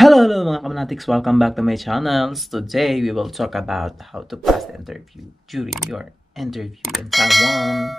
Hello, hello mga kamanatics! Welcome back to my channels. Today, we will talk about how to pass the interview during your interview in Taiwan.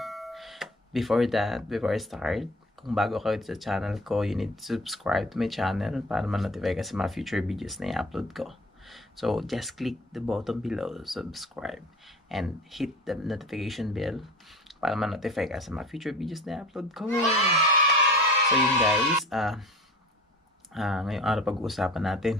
Before that, before I start, kung bago kayo sa channel ko, you need to subscribe to my channel para ma-notify ka sa mga future videos na i-upload ko. So, just click the button below, subscribe, and hit the notification bell para ma-notify ka sa mga future videos na i-upload ko. So, yun guys, ah, uh, uh, ngayong araw pag-uusapan natin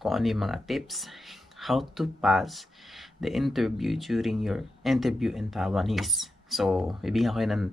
kung ano yung mga tips how to pass the interview during your interview in Taiwanese. So, bibigyan ko ng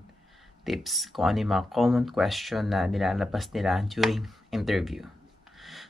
tips kung ano yung mga common question na nilalabas nila during interview.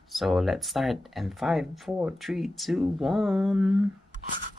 So, let's start. And 5, 4, 3, 2, 1...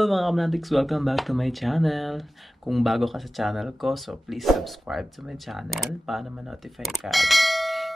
Mga kamnatics! Welcome back to my channel. Kung bago ka sa channel ko, so please subscribe to my channel para ma-notify ka at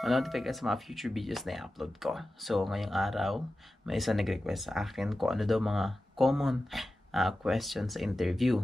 ma-notify ka sa mga future videos na i-upload ko. So ngayong araw, may isa nag-request sa akin kung ano daw mga common uh, questions sa interview.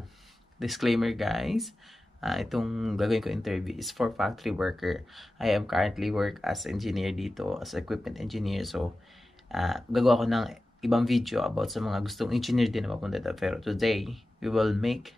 Disclaimer guys, uh, itong gagawin ko interview is for factory worker. I am currently work as engineer dito, as equipment engineer. So uh, gagawa ko ng ibang video about sa mga gustong engineer din na mapunta dito. Pero today, we will make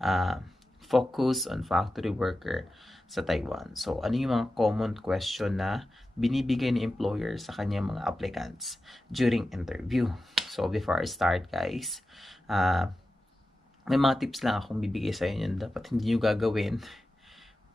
uh, focus on factory worker sa Taiwan. So, ano yung mga common question na binibigay ni employer sa kanyang mga applicants during interview? So, before I start guys, uh, may mga tips lang akong bibigay sa inyo dapat hindi nyo gagawin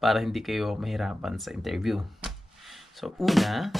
para hindi kayo mahirapan sa interview. So, una,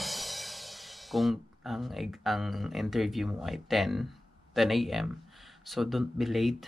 kung ang ang interview mo ay 10 10 a.m. So don't be late.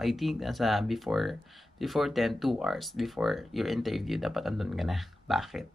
I think nasa before before 10 2 hours before your interview dapat andun ka na. Bakit?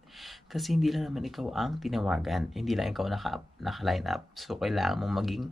Kasi hindi lang naman ikaw ang tinawagan. Hindi lang ikaw naka naka-line up. So kailangan mong maging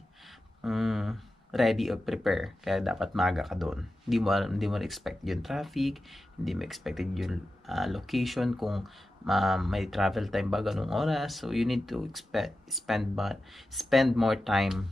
um, ready or prepare. Kaya dapat maga ka doon. Hindi mo hindi mo expect yung traffic, hindi mo expected yung uh, location kung uh, may travel time ba ganung oras. So you need to expect spend but spend more time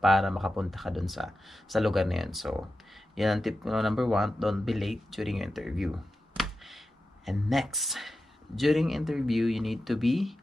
para makapunta ka dun sa sa lugar na yun. So yan ang tip ko number one, don't be late during your interview. And next, during interview, you need to be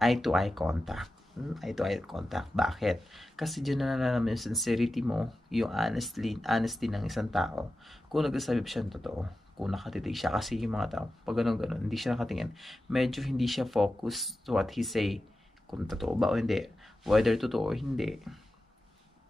eye-to-eye -eye contact. Hmm, eye-to-eye -eye contact. Bakit? Kasi dyan na nalalaman yung sincerity mo, yung honesty, honesty ng isang tao. Kung nagsasabi siya ng totoo kung nakatitig siya. Kasi yung mga tao pag ganun ganun hindi siya nakatingin. Medyo hindi siya focus to what he say kung totoo ba o hindi. Whether totoo o hindi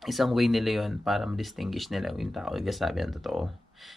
isang way nila yon para ma-distinguish nila yung tao nagsasabi ng totoo.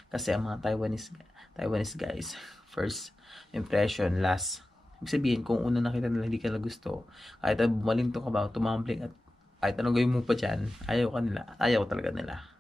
Kasi ang mga Taiwanese Taiwanese guys first impression last ibig sabihin kung una nakita nila hindi ka na gusto kahit bumalinto ka ba tumambling at kahit anong gawin mo pa dyan ayaw ka nila ayaw talaga nila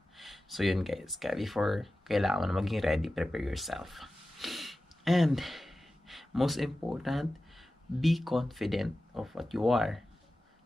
So, yun guys. Kaya before, kailangan mo na maging ready, prepare yourself. And, most important, be confident of what you are.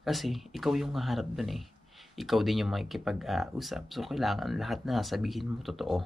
Kasi, ikaw yung haharap dun eh. Ikaw din yung makikipag-usap. So, kailangan lahat na sabihin mo totoo.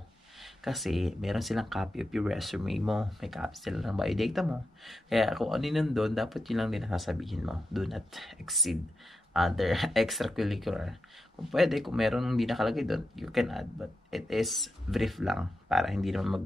Kasi, meron silang copy of your resume mo. May copy sila ng biodata mo. Kaya, kung ano yun nandun, dapat yun lang din nasasabihin mo. Do not exceed other extracurricular. Kung pwede, kung meron hindi nakalagay doon, you can add. But it is brief lang para hindi naman mag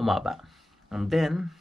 humaba. And then,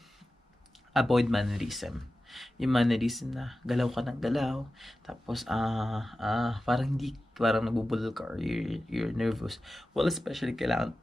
avoid mannerism. Yung mannerism na galaw ka ng galaw, tapos ah uh, uh, parang hindi parang nabubulol ka or you're, you're nervous. Well, especially kailangan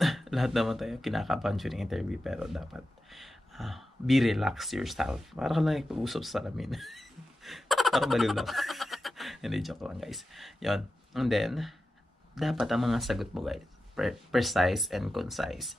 lahat naman tayo kinakabahan during interview pero dapat uh, be relaxed yourself. Para ka lang ipag-usap sa salamin. parang baliw lang. Hindi, joke lang guys. Yon And then, dapat ang mga sagot mo guys, pre precise and concise.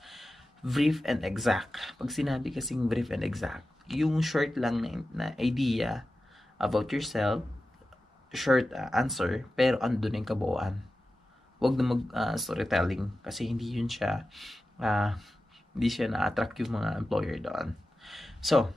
Brief and exact. Pag sinabi kasing brief and exact, yung short lang na, na idea about yourself, short uh, answer, pero andun yung kabuuan. Huwag na mag uh, storytelling kasi hindi yun siya uh, hindi siya na-attract yung mga employer doon. So,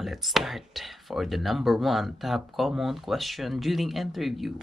let's start for the number one top common question during interview.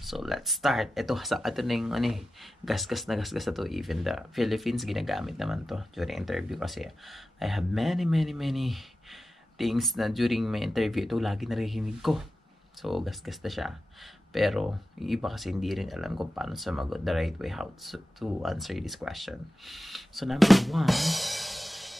So, let's start. Ito, sa, ito na yung, ano eh, gasgas na gasgas na to. Even the Philippines, ginagamit naman to during interview kasi I have many, many, many things na during my interview, ito lagi narinig ko. So, gasgas na siya. Pero, yung iba kasi hindi rin alam kung paano sumagot the right way how to, to answer this question. So, number one,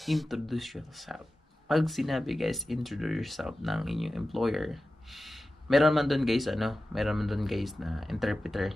introduce yourself pag sinabi guys, introduce yourself ng inyong employer, meron man doon guys, ano, meron man doon guys na interpreter.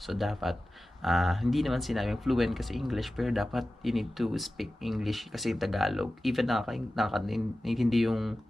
So, dapat, uh, hindi naman sinabing fluent kasi English, pero dapat you need to speak English kasi Tagalog. Even nakakaintindi yung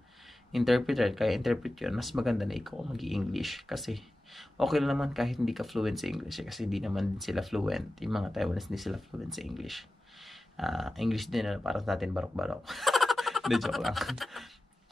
interpreter, kaya interpret yun, mas maganda na ikaw mag english Kasi, okay lang naman kahit hindi ka fluent sa English eh, kasi hindi naman sila fluent. Yung mga Taiwanese hindi sila fluent sa English. Uh, English din na para sa atin barok-barok. Hindi, joke lang.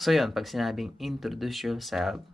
So, yun, pag sinabing introduce yourself,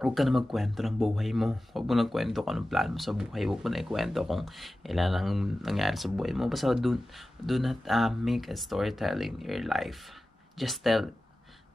huwag ka na magkwento ng buhay mo. Huwag mo nang kwento kung anong plan mo sa buhay. Huwag mo na ikwento kung ilan ang nangyari sa buhay mo. Basta do, do not uh, make a storytelling in your life. Just tell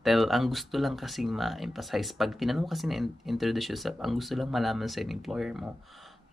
tell, ang gusto lang kasing ma-emphasize, pag tinanong kasi na introduce yourself, ang gusto lang malaman sa employer mo,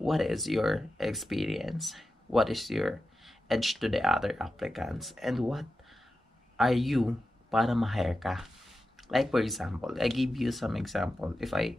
what is your experience? What is your edge to the other applicants? And what are you para ma-hire ka? Like for example, I give you some example if I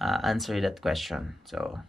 uh, answer that question. So,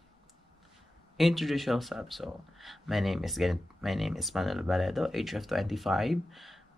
introduce yourself. So, my name is my name is Manuel Barredo, age of 25.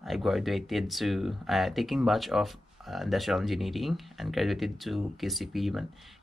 I graduated to uh, taking batch of uh, industrial engineering and graduated to QCP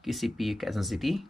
QCP Quezon City.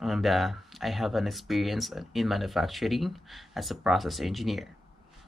And uh, I have an experience in manufacturing as a process engineer.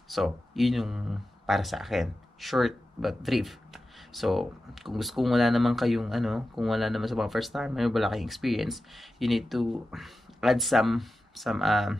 So, yun yung para sa akin. Short but brief. So, kung gusto kung wala naman kayong ano, kung wala naman sa mga first time, may wala kayong experience, you need to add some some uh,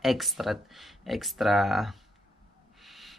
extra extra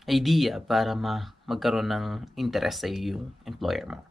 idea para ma magkaroon ng interest sa yung employer mo.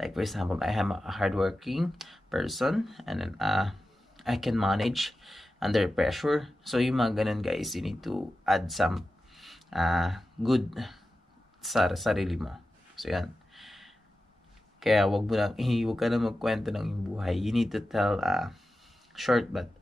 Like for example, I am a hardworking person and then uh, I can manage under pressure. So yung mga ganun guys, you need to add some uh, good sa sarili mo. So, yan. Kaya wag mo lang, eh, wag ka na magkwento ng iyong buhay. You need to tell a uh, short but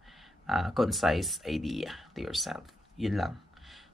uh, concise idea to yourself. Yun lang.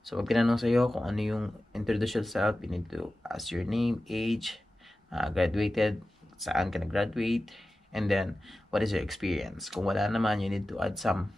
So, pag tinanong sa'yo kung ano yung introduce yourself, you need to ask your name, age, uh, graduated, saan ka nag-graduate, and then, what is your experience? Kung wala naman, you need to add some,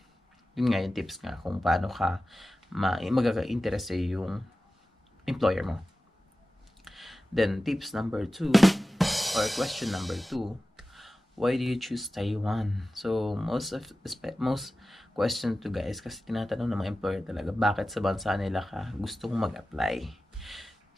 yun nga yung tips nga, kung paano ka magkaka-interest sa yung employer mo. Then, tips number two, or question number two, why do you choose Taiwan? So, most of most question to guys, kasi tinatanong ng mga employer talaga, bakit sa bansa nila ka gustong mag-apply?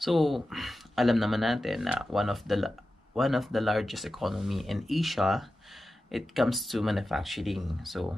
So, alam naman natin na one of the one of the largest economy in Asia, it comes to manufacturing. So,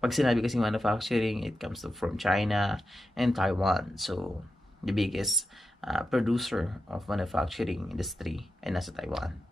pag sinabi kasi manufacturing, it comes to from China and Taiwan. So, the biggest uh, producer of manufacturing industry ay nasa Taiwan.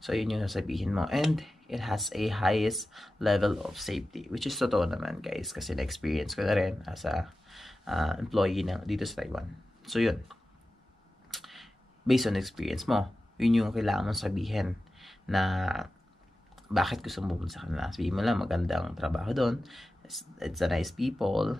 So, yun yung sasabihin mo. And, it has a highest level of safety. Which is totoo naman, guys. Kasi na-experience ko na rin as a uh, employee na dito sa Taiwan. So, yun. Based on experience mo, yun yung kailangan mong sabihin na bakit gusto mo pumunta sa kanila. Sabihin mo lang, magandang trabaho doon. It's, it's a nice people.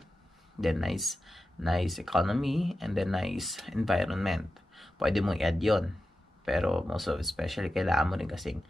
Then nice, nice economy. And then nice environment. Pwede mong i-add yun. Pero most of especially, kailangan mo rin kasing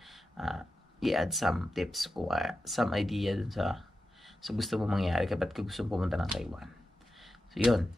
uh, i-add some tips o uh, some idea dun sa, sa gusto mo mangyari kapag gusto mo pumunta ng Taiwan. So, yun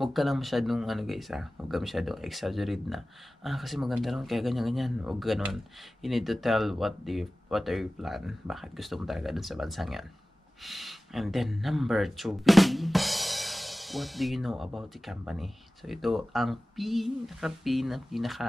Huwag ka lang masyadong, ano guys ah, huwag ka masyadong exaggerate na, ah, kasi maganda naman, kaya ganyan-ganyan. Huwag ganun. You need to tell what you, what are your plan, bakit gusto mo talaga dun sa bansang yan. And then, number two, what do you know about the company? So, ito ang pinaka, pinaka, pinaka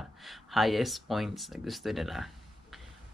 highest points na gusto nila.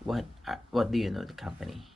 What, uh, what do you know the company?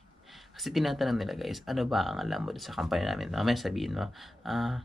Kasi tinatanong nila guys, ano ba ang alam mo sa company namin? Mamaya sabihin mo, ah,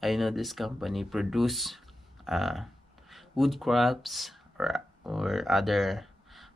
I know this company produce uh, wood crafts or, or other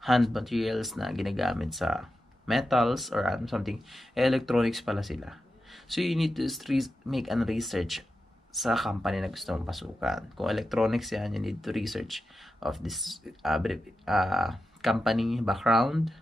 hand materials na ginagamit sa metals or um, something. Electronics pala sila. So, you need to make an research sa company na gusto mong pasukan. Kung electronics yan, you need to research of this uh, uh, company background,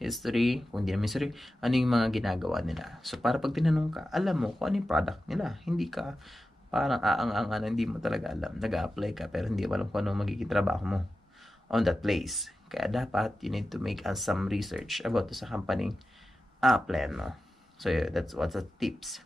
history, kung hindi naman history, ano yung mga ginagawa nila. So, para pag tinanong ka, alam mo kung ano yung product nila. Hindi ka parang aang-ang ano, hindi mo talaga alam. Nag-apply ka, pero hindi mo alam kung ano magiging trabaho mo on that place. Kaya dapat, you need to make uh, some research about sa company uh, plan mo. So, yeah, that's what's the tips.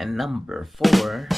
And number four,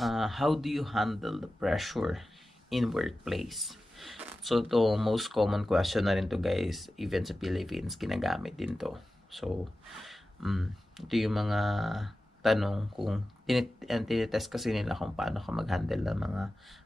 uh, how do you handle the pressure in workplace? So, to most common question na rin to guys, even sa Philippines, ginagamit din to. So, um, ito yung mga tanong kung tinit tinitest kasi nila kung paano ka mag-handle ng mga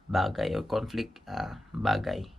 bagay o conflict uh, bagay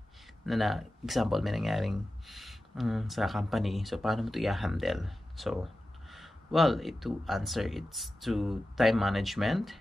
na na example may nangyaring um, sa company. So paano mo to i-handle? So well it to answer it's to time management.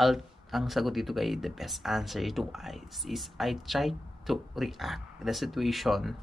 I'll, ang sagot dito kay the best answer ito is, is I try to react the situation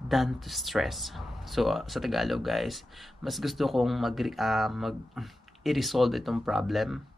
than to stress so uh, sa Tagalog guys mas gusto kong mag uh, mag i-resolve itong problem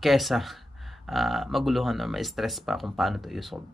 kesa uh, maguluhan or ma-stress pa kung paano to i-solve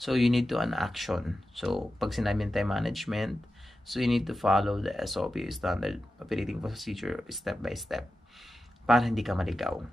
So, you need to an action. So, pag sinabi time management, so you need to follow the SOP, standard operating procedure, step by step, para hindi ka maligaw.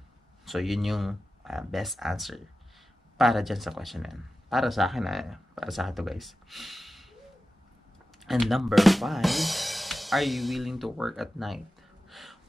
So, yun yung uh, best answer para dyan sa question na Para sa akin, uh, para sa akin to guys. And number five, are you willing to work at night?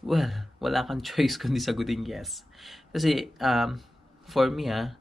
Well, wala kang choice kundi sagutin yes. Kasi, um, for me ah,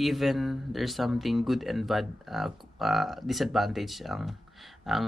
even there's something good and bad uh, uh, disadvantage ang ang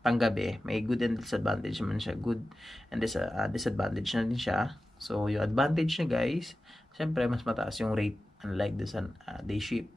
panggabi may good and disadvantage man siya good and dis uh, disadvantage na din siya so yung advantage niya guys syempre mas mataas yung rate unlike this uh, day shift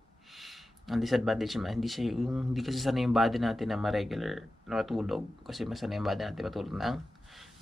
ang disadvantage naman hindi siya yung hindi kasi sanay yung body natin na ma-regular na matulog kasi masanay yung body natin matulog ng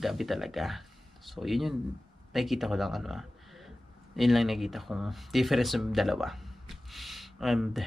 gabi talaga so yun yung nakikita ko lang ano ah yun lang nakita kong difference ng dalawa. And,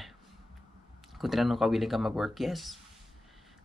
kung tinanong ka, willing ka mag-work, yes.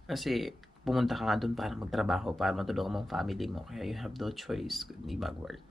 Kasi, pumunta ka nga doon para magtrabaho, para matulungan mo ang family mo. Kaya you have no choice kundi mag-work.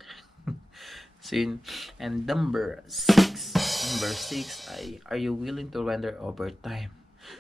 so, yun. And number six. Number six ay, are you willing to render overtime?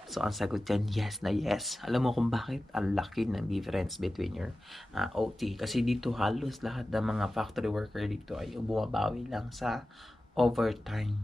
So, ang sagot dyan, yes na yes. Alam mo kung bakit? Ang laki ng difference between your uh, ah, OT. Kasi dito halos lahat ng mga factory worker dito ay bumabawi lang sa overtime.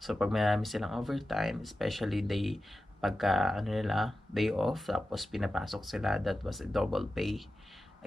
So, pag marami silang overtime, especially day, pagka, ano nila, day off, tapos pinapasok sila, that was a double pay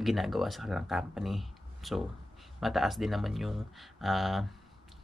ginagawa sa kanilang company. So, mataas din naman yung uh,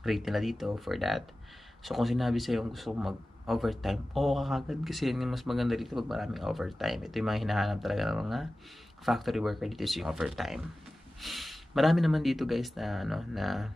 rate nila dito for that. So, kung sinabi sa'yo gusto mag overtime. Oo, kakagad kasi yun yung mas maganda dito pag maraming overtime. Ito yung mga hinahanap talaga ng mga factory worker dito yung overtime. Marami naman dito guys na ano na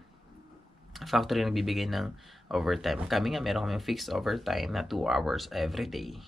factory na nagbibigay ng overtime. Kami nga meron kami fixed overtime na 2 hours every day.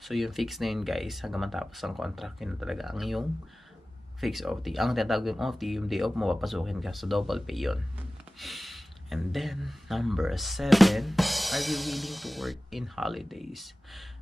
So yung fixed na yun guys, hanggang matapos ang contract yun talaga ang yung fixed OT. Ang tinatawag yung OT, yung day off mo, papasukin ka. So double pay yun. And then, number seven, are you willing to work in holidays?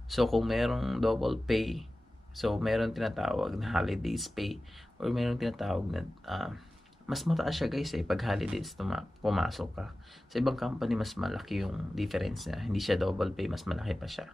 So, kung merong double pay, so meron tinatawag na holidays pay, or meron tinatawag na, uh, mas mataas siya guys eh, pag holidays tuma- pumasok ka. Sa ibang company, mas malaki yung difference niya. Hindi siya double pay, mas malaki pa siya.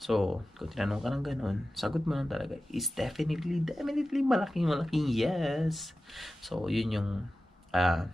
So, kung tinanong ka ng ganun, sagot mo lang talaga is definitely, definitely malaking malaking yes. So, yun yung uh,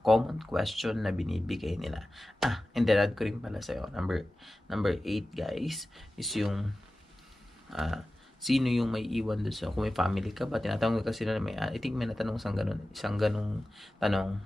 common question na binibigay nila. Ah, and then add ko rin pala sa'yo. Number, number 8 guys, is yung uh, sino yung may iwan doon sa, kung may family ka ba, tinatanong kasi na may, uh, I think may natanong isang ganun, isang ganung tanong,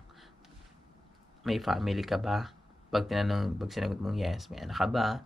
may family ka ba? Pag tinanong, pag sinagot mong yes, may anak ka ba?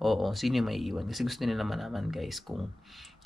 Oo, sino may iwan? Kasi gusto nila naman guys kung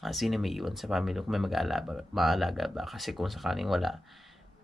uh, sino may iwan sa family, kung may mag-aalaga, maalaga ba? Kasi kung sakaling wala,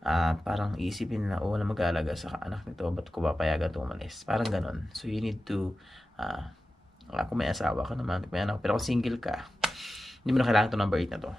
uh, parang isipin na, oh, wala mag-aalaga sa anak nito, ba't ko ba payagan ito umalis? Parang ganon. So, you need to, uh, kung may asawa ka naman, may anak, pero kung single ka, hindi mo na kailangan ito number 8 na to.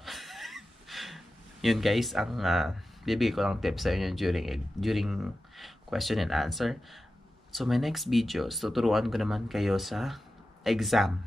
Yun guys, ang uh, bibigay ko lang tips sa inyo during, during question and answer. So, my next videos, tuturuan ko naman kayo sa exam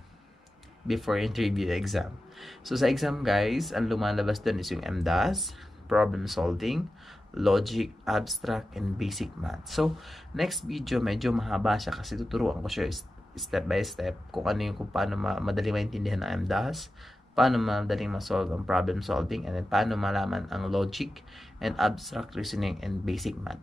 before interview exam. So, sa exam guys, ang lumalabas dun is yung MDAS, problem solving, logic, abstract, and basic math. So, next video, medyo mahaba siya kasi tuturuan ko siya step by step kung ano yung kung paano ma madali maintindihan ang MDAS, paano madaling ma-solve ang problem solving, and then paano malaman ang logic and abstract reasoning and basic math.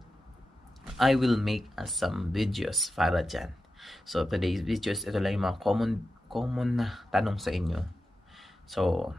I will make uh, some videos para dyan. So, today's videos, ito lang yung mga common, common na tanong sa inyo. So,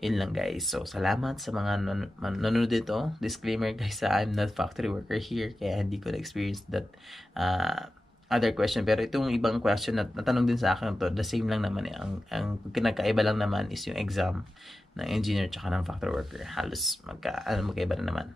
yun lang guys. So, salamat sa mga nan nanonood dito. Disclaimer guys, I'm not factory worker here. Kaya hindi ko na-experience that uh, other question. Pero itong ibang question na natanong din sa akin to, the same lang naman. Eh. Ang, ang pinagkaiba lang naman is yung exam ng engineer tsaka ng factory worker. Halos magka, ano, magkaiba na naman.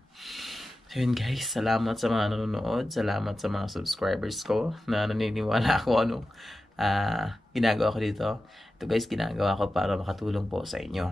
So yun guys, salamat sa mga nanonood. Salamat sa mga subscribers ko na naniniwala ako anong uh, ginagawa ko dito. Ito guys, ginagawa ko para makatulong po sa inyo.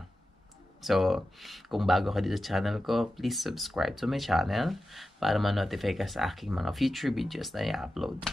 So, kung bago ka dito sa channel ko, please subscribe to my channel para ma-notify ka sa aking mga future videos na i-upload.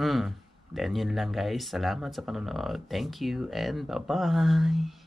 Mm. Then, yun lang guys. Salamat sa panonood. Thank you and bye-bye!